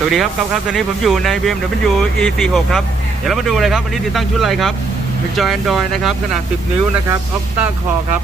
สวัสดีครับครับครับตอนนี้ผมอยู่ใน BMW E46 ครับ เดี๋ยวเรามาดูเลยครับ วันนี้ติดตั้งชุดอะไรครับเป็นจอ Android นะครับ ขนาด 10 นิ้วนะครับ Octa Core ครับ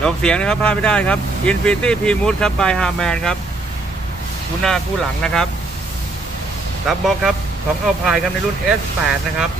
ระบบเสียงนะครับพลาดไม่ได้ครับ Infinity P Mood ครับ by Harman ครับคู่หน้าคู่หลังนะครับรับบล็อกครับ ของเอาพายครับในรุ่น S8 นะครับ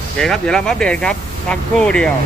โอเคครับ เดี๋ยวเรามาอัปเดตครับสักคู่เดียว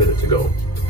minutes ago,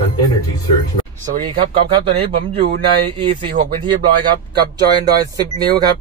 an energy surge สวัสดีครับก๊อฟครับ ตอนนี้ผมอยู่ใน E46 เป็นที่เรียบร้อยครับ กับจอย Android 10 นิ้วครับ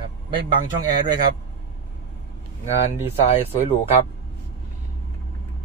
ครับ ไม่บังช่องแอร์ด้วยครับ งานดีไซน์สวยหรูครับ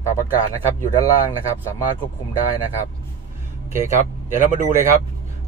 ปรับอากาศนะครับ อยู่ด้านล่างนะครับ สามารถควบคุมได้นะครับ โอเคครับ เดี๋ยวเรามาดูเลยครับ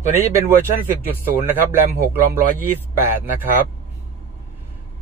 ตัวนี้เป็นเวอร์ชัน10.0 นะครับ แรม 6 รอม 128 นะครับ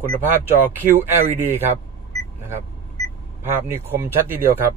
คุณภาพจอ QLED ครับ นะครับ ภาพนี่คมชัดทีเดียวครับ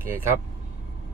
เคครับ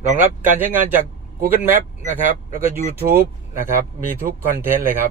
รองรับการใช้งานจาก Google Map นะครับ แล้วก็ YouTube นะครับ มีทุกคอนเทนต์เลยครับ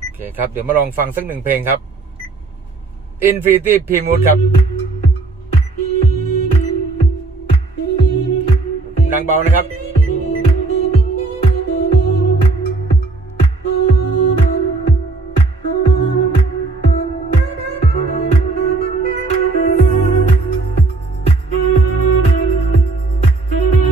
โอเคครับ เดี๋ยวมาลองฟังสักหนึ่งเพลงครับ Infinity P Mood ครับดังเบานะครับ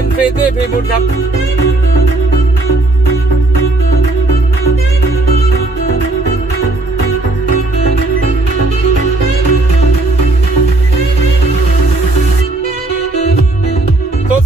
Infinity P Mood ครับ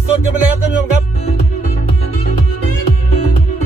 สดๆกันไปเลยครับท่านผู้ชมครับ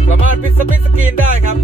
สามารถปิดสปิดสกรีนได้ครับ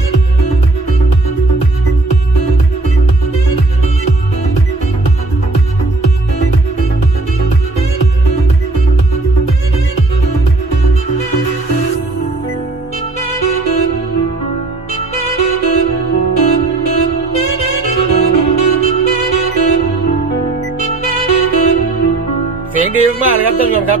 สียงดีมากๆเลยครับท่านผู้ชมครับ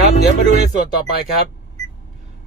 ครับเดี๋ยวมาดูในส่วนต่อไปครับ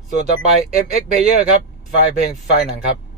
ส่วนต่อไป MX Player ครับ ไฟล์เพลงไฟล์หนังครับ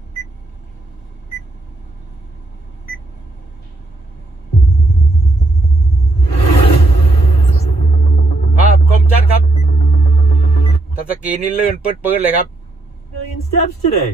ทัชสกรีนนี่ลื่นปื๊ดๆเลยครับ Million steps today.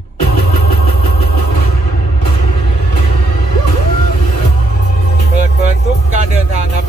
เปิดเพลินทุกการเดินทางครับ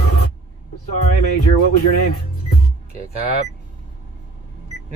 Sorry, Major. What was your name? โอเคครับ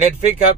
Netflix ครับ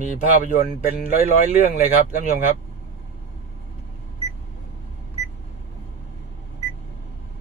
มีภาพยนตร์เป็นร้อยๆ เรื่องเลยครับท่านผู้ชมครับ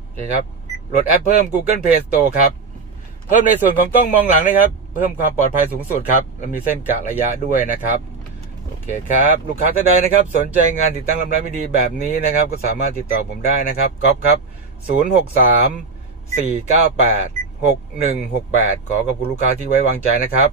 โอเคครับ โหลดแอปเพิ่ม Google Play Store ครับ เพิ่มในส่วนของกล้องมองหลังนะครับ เพิ่มความปลอดภัยสูงสุดครับและมีเส้นกะระยะด้วยนะครับโอเคครับ ลูกค้าท่านใดนะครับ สนใจงานติดตั้งลำไรไม่ดีแบบนี้นะครับ ก็สามารถติดต่อผมได้นะครับก๊อฟครับ 063 498 6168 ขอขอบคุณลูกค้าที่ไว้วางใจนะครับ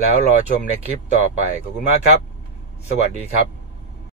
แล้วรอชมในคลิปต่อไปขอบคุณมากครับ สวัสดีครับ